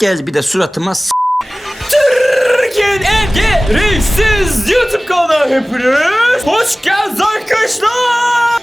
Gel bir de suratıma s- Türkiye'nin en gereksiz YouTube kanalına hepiniz. Hoş geldiniz arkadaşlar.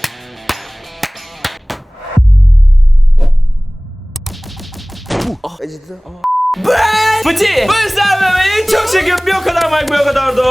Ben Fatih. Bu izlenmemeyi çok çekim bir o kadar bak bir o kadar da.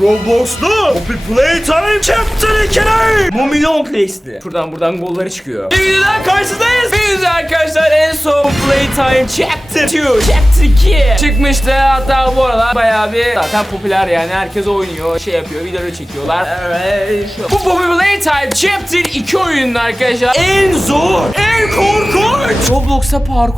Roblox'lu Poppy Playtime Chapter 2'de. Bu milyon plays'li. Şuradan buradan golları çıkıyor. Bir videodan karşınızdayız. Biz arkadaşlar en son Playtime Chapter 2. Chapter 2 çıkmıştı. Hatta bu aralar bayağı bir zaten popüler yani. Herkes oynuyor, şey yapıyor, videoları çekiyorlar. Evet. Bu Poppy Playtime Chapter 2 oyunun arkadaşlar en zor, en korkunç. Roblox'ta parkur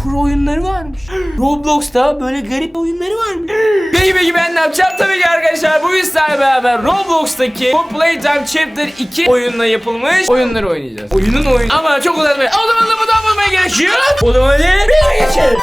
oyunları varmış. Roblox'ta böyle garip oyunları varmış. Peki peki ben ne yapacağım? Tabii ki arkadaşlar bu sizlerle beraber Roblox'taki bu Playtime Chapter 2 oyunla yapılmış oyunları oynayacağız. Oyunun oyunu. Ama çok uzatmayın. O zaman da bu da bulmaya gerekiyor. O zaman hadi bir geçelim.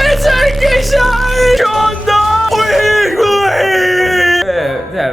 Evet arkadaşlar şu anda.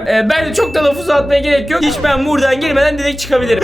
Ee, ben de çok da laf uzatmaya gerek yok. Hiç ben buradan girmeden direkt çıkabilirim.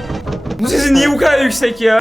bu sesi niye bu kadar yüksek ya?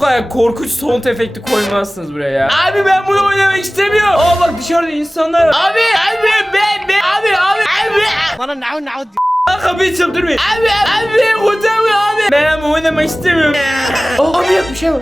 Kadar korkunç sound efekti koymazsınız buraya ya. Abi ben bunu oynamak istemiyorum. Aa bak dışarıda insanlar var. Abi abi be be abi abi abi. Bana now Aa, Kapıyı çıldırmayın. Abi abi kurtarma abi. Ben ama oynamak istemiyorum. Aa, abi yok bir şey var.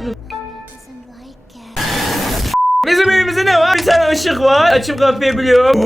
Bizim evimizde ne var? Bir tane ışık var. Açıp kapayabiliyorum.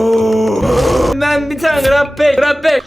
ben bir tane pack.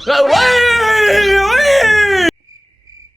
Vay, vay.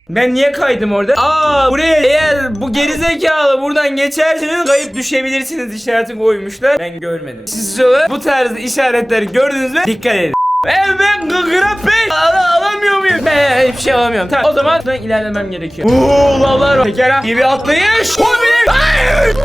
Ben niye kaydım orada? Aa buraya eğer bu gerizekalı buradan geçerseniz kayıp düşebilirsiniz işareti koymuşlar. Ben görmedim. Siz olarak bu tarz işaretleri gördünüz mü? Dikkat edin. Evet ben grab pack Ala, alamıyor muyum? Ben hiçbir şey alamıyorum. Tamam o zaman buradan ilerlemem gerekiyor. Oo lavlar var. Tekera gibi atlayış. Hobi. Hayır.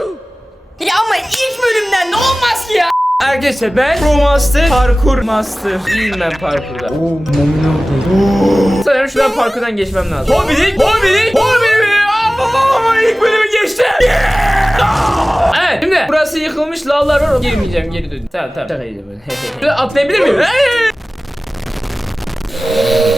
Ya ama ilk bölümden ne olmaz ki ya? Arkadaşlar ben Pro Master Parkur Master değilim ben parkurda. Oo momino oldu. Sanırım şuradan parkurdan geçmem lazım. Hobidik, hobidik, hobidik. Aa, ilk bölümü geçti. Yeah! Evet şimdi burası yıkılmış lavlar var. Girmeyeceğim geri dön. Tamam tamam. Şaka. Şurada atlayabilir miyim?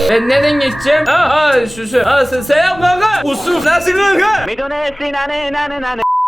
Ben neden geçeceğim? Aa, aa şu şu. Aa, se- selam kanka. Usuf nasıl kanka?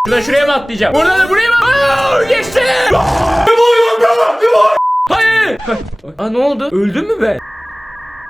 Şuradan şuraya mı atlayacağım? Buradan da buraya mı? Aa, geçtim. Ne oluyor? Ne var? Hayır. Aa ne oldu? Öldüm mü ben?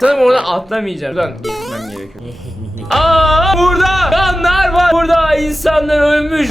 Sanırım oradan atlamayacağım. Buradan geçmem gerekiyor. Aa burada kanlar var. Burada insanlar ölmüş.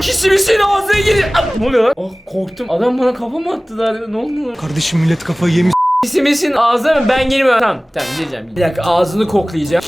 Kişimizin ağzına giriyor. Ne oluyor lan? Oh korktum. Adam bana kafa mı attı daha? Ne oldu lan? Kardeşim millet kafayı yemiş. Kişimizin ağzına mı? Ben girmiyorum. Tamam tamam gireceğim. Bir dakika ağzını koklayacağım.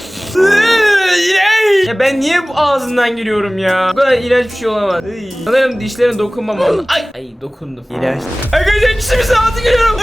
Ya ben niye bu ağzından giriyorum ya? Bu kadar iğrenç bir şey olamaz. Sanırım dişlerine dokunmamam. Ay ay dokundum. İğrenç. Arkadaşlar kisimisi ağzı giriyorum.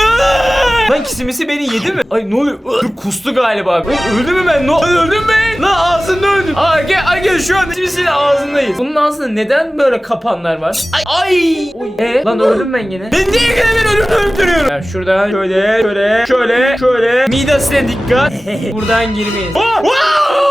Lan kisimisi beni yedi mi? Ay ne oluyor? Dur kustu galiba. Oğlum öldü mü ben? Ne? Lan öldüm ben. Lan ağzında öldüm. Ay gel şu an kisimisiyle ağzındayız. Bunun ağzında neden böyle kapanlar var? Ay ay. E lan öldüm ben yine. Ben niye ben ölümle öldürüyorum? Ben şuradan şöyle şöyle şöyle şöyle. Midesine dikkat. Buradan girmeyin. Aa! Aa!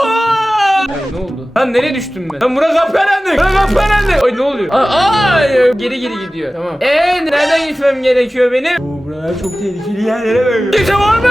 Ay ne oldu? Lan nereye düştüm ben? Lan bura kapkaranlık. Bura kapkaranlık. Ay ne oluyor? Aa, aa, geri geri gidiyor. Tamam. Eee nereden gitmem gerekiyor benim? Oo buralar çok tehlikeli yerlere böyle. Kimse var mı?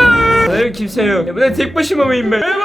Hayır kimse yok. Ya burada tek başıma mıyım ben? Merhaba.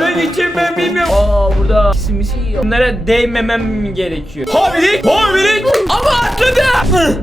Nereye gideceğim ben bilmiyorum. Aa burada kisimisi yok. Bunlara değmemem mi gerekiyor? Habilik. Habilik. Ama atladı.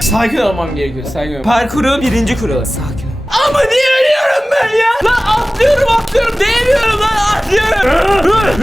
Sakin olmam gerekiyor. Sakin ol. Parkurun birinci kuralı. Sakin ol. Ama niye ölüyorum ben ya? Lan atlıyorum atlıyorum değmiyorum lan atlıyorum.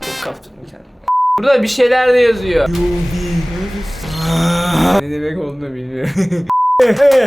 Çok kaptım kendimi. Burada bir şeyler de yazıyor. ne demek olduğunu bilmiyorum.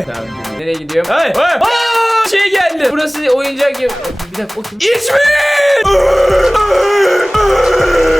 tamam. Nereye gidiyorum? Hayır. Aa, şey geldi. Burası oyuncak gibi. Bir dakika. o kim?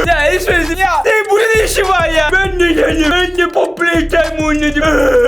Ya İsmet ya. Senin burada ne işin var ya? Ben de geldim. Ben de popülerken oynadım.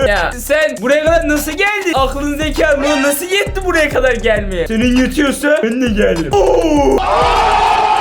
ya sen buraya kadar nasıl geldin? Aklın zekan buna nasıl yetti buraya kadar gelmeye? Senin yetiyorsa ben de geldim.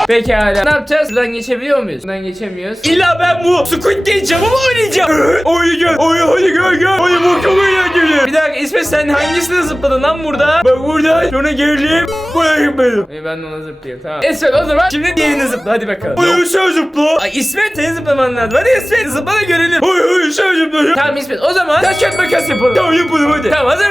Pekala. Ne yapacağız? Buradan geçebiliyor muyuz? Buradan geçemiyoruz. İlla ben bu Squid Game camı mı oynayacağım? oynayacağım. Oy hadi gel gel. Oy bu çok eğlenceli. Bir dakika İsmet sen hangisine zıpladın lan burada? Bak burada. Sonra gerileyim. Buraya gitmedim. İyi ben de ona zıplayayım tamam. İsmet o zaman şimdi diğerini zıpla hadi bakalım. Oy sen zıpla. Ay İsmet senin zıplaman lazım. Hadi İsmet zıpla da görelim. Oy oy sen zıpla. Tamam İsmet o zaman taş kağıt makas yapalım. Tamam yapalım hadi. Tamam hazır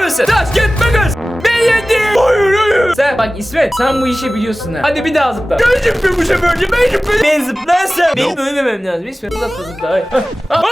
mısın? Taş kağıt makas. Yendim. Hayır hayır Heh, bak İsmet sen bu işi biliyorsun ha. Hadi bir daha zıpla. Ben zıplıyorum bu seferce ben zıplıyorum. Ben zıplarsam benim ölmemem lazım. İsmet zıpla zıpla. Ay.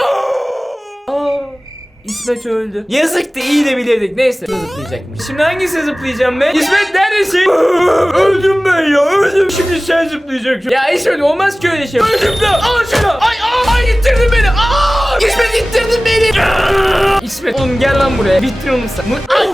Aa, İsmet öldü. Yazıktı iyi de bilirdik. Neyse zıplayacakmış. Şimdi hangisine zıplayacağım ben? İsmet neredesin? öldüm ben ya öldüm. Şimdi sen zıplayacaksın. Ya İsmet olmaz ki öyle şey. Öl zıpla. Al şunu. Ay ay ay ittirdin beni. Aa! İsmet ittirdin beni. İsmet oğlum gel lan buraya. Bittin oğlum sen. Ay,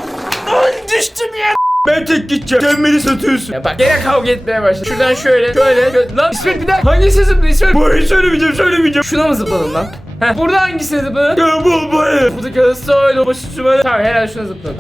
düştüm ya. Ben tek gideceğim. Sen beni satıyorsun. Ya bak gene kavga etmeye başladı. Şuradan şöyle, şöyle, şöyle. Lan İsmet bir dakika. Hangisi zıplıyor İsmet? Bu söylemeyeceğim, söylemeyeceğim. Şuna mı zıpladın lan? Heh. Burada hangisine zıpladın? Ya bu bu. Buradaki arası öyle, başı şöyle. Tamam herhalde şuna zıpladım.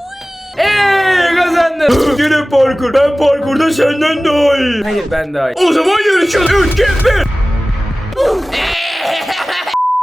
Eee kazandım. Yine parkur. Ben parkurda senden daha iyi. Hayır ben daha iyi. O zaman yarışalım. 3 kez bir.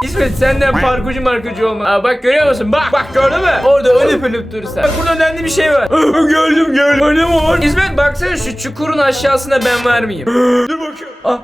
İsmet senden parkurcu markucu olma. Aa, bak görüyor musun? Bak bak gördün mü? Orada ölüp ölüp durursan. Bak burada önemli bir şey var. gördüm gördüm. Öyle mi var? İsmet baksana şu çukurun aşağısına ben var mıyım? Dur bakayım. Ah.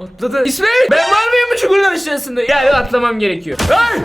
Atladı. İsmet ben var mıyım bu çukurun aşağısında? Yani atlamam gerekiyor. Ay!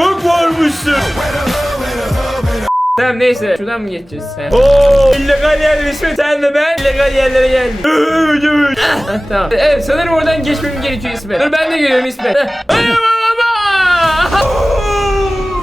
Bak varmışsın. Tamam neyse şuradan mı geçeceğiz? He. Oo illegal yerler İsmet sen de ben illegal yerlere geldik. Ah, tamam. Evet sanırım oradan geçmem gerekiyor İsmet. Dur ben de geliyorum İsmet. Ay!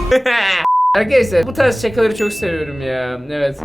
Arkadaşlar bu tarz şakaları çok seviyorum ya. Evet.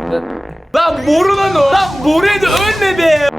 Lan boru lan o. Lan boruydu ölme be.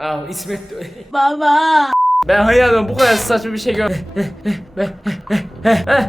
Ah İsmet de Baba. Ben hayatımda bu kadar saçma bir şey görmedim.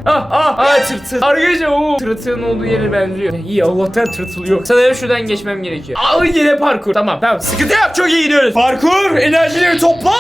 ah ah ah tırtıl. Arkadaşlar o tırtılın olduğu yere benziyor. İyi Allah'tan tırtıl yok. Sanırım şuradan geçmem gerekiyor. Al yine parkur. Tamam tamam sıkıntı yok çok iyi gidiyoruz. Parkur enerjileri topla.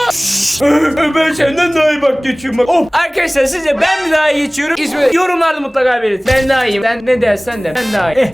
ben senden daha iyi bak geçiyorum bak. Oh. Arkadaşlar sizce ben mi daha iyi geçiyorum? İsmi yorumlarda mutlaka belirtin. Ben daha iyiyim. Sen ne dersen de ben daha iyi.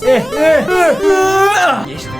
Geçtim.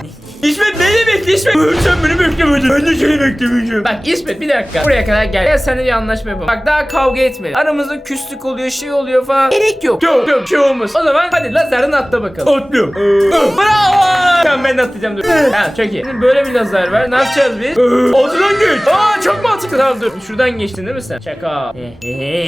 İsmet beni bekle İsmet. Sen beni beklemedin. Ben de seni beklemeyeceğim. Bak İsmet bir dakika. Buraya kadar gel. Gel seninle bir anlaşma yapalım. Bak daha kavga etmeyelim. Aramızda küslük oluyor şey oluyor falan. Gerek yok. Yok yok şey olmaz. O zaman hadi lazerden atla bakalım. Atlıyorum. Bravo. Tamam ben de atlayacağım dur. Tamam çok iyi. Şimdi böyle bir lazer var. Ne yapacağız biz? Ortadan geç. Aa çok mantıklı. Tamam dur. Şuradan geçtin değil mi sen? Şaka.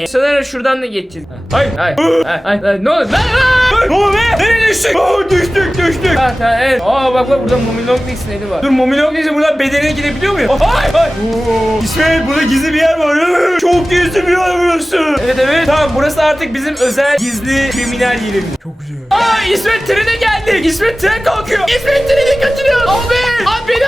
Sanırım şuradan da geçeceğiz. Hayır. Hayır. Hayır. Hayır. Ne oldu? Lan! Ne oldu be? Nereye düştük? Aa düştük düştük. Ha tamam evet. Aa bak bak burada Momilong Nix'in eli var. Dur Momilong Nix'in buradan bedenine gidebiliyor muyum? Hayır. Oo. İsmail burada gizli bir yer var. Çok gizli bir yer burası. Evet evet. Tamam burası artık bizim özel gizli kriminal yerimiz. Çok güzel. Aa İsmet trene geldik. İsmet tren kalkıyor. İsmet treni kaçırıyor. Abi. Abi beni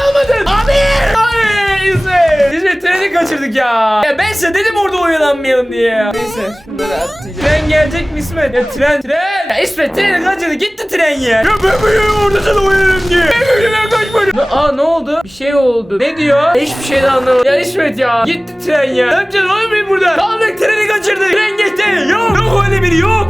almadın. Abi. Abi İsmet. İsmet treni kaçırdık ya. Ya ben size dedim orada oyalanmayalım diye ya. Neyse şunları atlayacağım. Tren gelecek mi İsmet? Ya tren. Tren. Ya İsmet treni kaçırdı. Gitti tren ya. Ya ben biliyorum orada sana oyalanım diye. Ben öyle kaçmadım. Aa ne oldu? Bir şey oldu. Ne diyor? Hiçbir şey de anlamadım. Ya İsmet ya. Gitti tren ya. Ne yapacağız oğlum biz burada? Kaldık treni kaçırdık. Tren gitti. Yok. Yok öyle biri yok.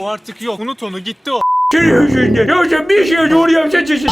O artık yok. Unut onu gitti o. Senin yüzünden. Ya sen bir şey doğru yapacaksın çeşit.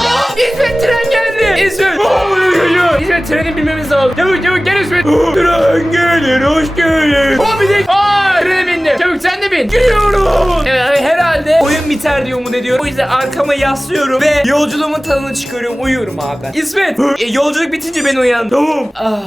İsmet tren geldi. İsmet. Oh, İsmet treni bilmemiz lazım. Çabuk çabuk gel İsmet. Tren gelir hoş gelir. O bir de. Aa trene bindim. Çabuk sen de bin. Gidiyorum. Evet herhalde oyun biter diye umut ediyorum. O yüzden arkama yaslıyorum ve yolculuğumun tadını çıkarıyorum. Uyuyorum abi. İsmet. e, yolculuk bitince ben uyan. Tamam. Ah.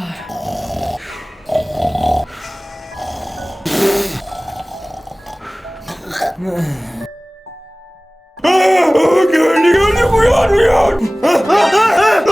Geldi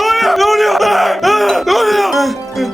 uyan uyan. Ne oluyor? Ne oluyor?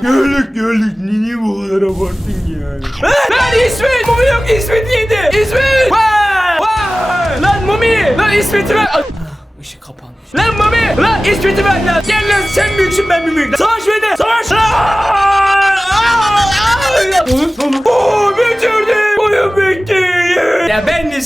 Geldik geldik. Niye bu kadar abarttın yani? Lan İsmet! Mumi yok İsmet yedi. İsmet! Vay! Vay! Lan Mumi! Lan İsmet'i ver. Işık kapanmış. Lan Mami! Lan İsmet'i ver lan! Gel lan sen büyüksün ben bir büyük. Savaş beni! Savaş! Oo bitirdim!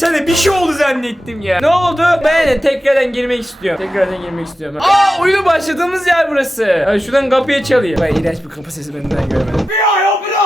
Oyun bitti! Ya ben de sana bir şey oldu zannettim ya. Ne oldu? Ben tekrardan girmek istiyorum. Tekrardan girmek istiyorum. Aa oyuna başladığımız yer burası. Ha, şuradan kapıya çalıyor. Vay iğrenç bir kapı sesi benden görmedim.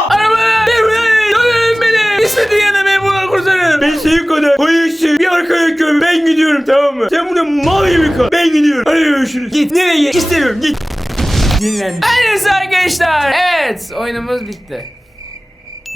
Araba! Dönün beni! Yanına beni buradan kurtarın. Ben senin kadar bayıksın. Bir arkaya köy. Ben gidiyorum tamam mı? Sen burada mal gibi kal. Ben gidiyorum. Hadi görüşürüz. Git. Nereye? İstemiyorum. Git. Dinlen. Neyse arkadaşlar. Evet. Oyunumuz bitti.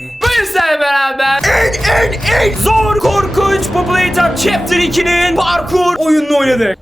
Bu yüzden beraber en en en zor korkunç Populator Chapter 2'nin parkur oyununu oynadık.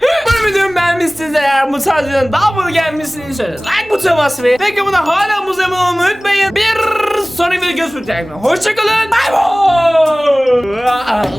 Bu videomu beğenmişsiniz eğer bu tarz videonun daha fazla gelmesini istiyorsanız like butonuna basmayı ve buna hala zaman olmayı unutmayın. Bir sonraki video görüşmek. Hoşçakalın. Bye bye.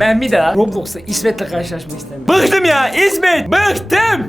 Ben bir daha Roblox'ta İsmet'le karşılaşmak istemiyorum. Bıktım ya İsmet. Bıktım.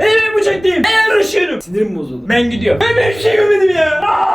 Sinirim bozuldu. Ben gidiyorum. Ben bir şey görmedim ya. Aa!